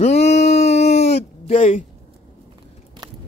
Good day,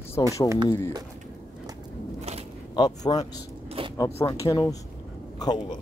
social media. Up fronts, up front kennels, cola.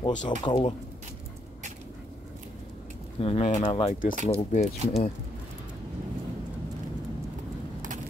What's up, cola? Man, I like this little bitch, man.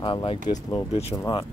I like this little bitch a lot.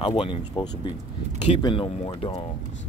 I wasn't even supposed to be keeping no more dogs.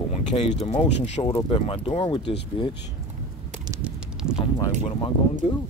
But when Caged Emotion showed up at my door with this bitch, I'm like, what am I gonna do?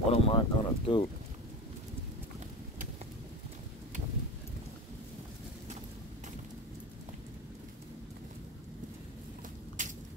What am I gonna do?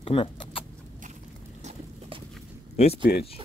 Come here. This bitch,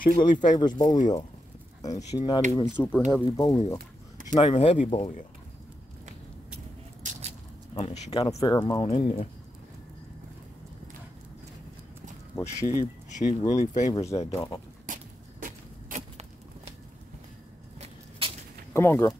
she really favors Bolio. And she's not even super heavy Bolio. She's not even heavy Bolio. I mean, she got a fair amount in there. But she she really favors that dog. Come on, girl.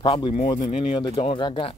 Probably more than any other dog I got.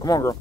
Come on, girl.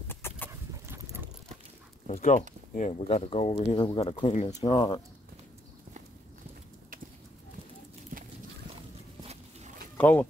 Let's go. Yeah, we got to go over here. We got to clean this yard. Cola.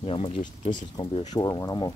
Yeah, I'm gonna just. This is gonna be a short one. I'm gonna.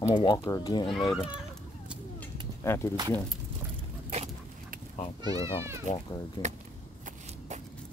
I'm gonna walk her again later. After the gym. I'll pull it out. Walk her again.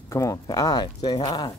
Come on. Hi. Say hi.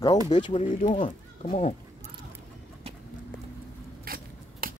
Go, bitch. What are you doing? Come on.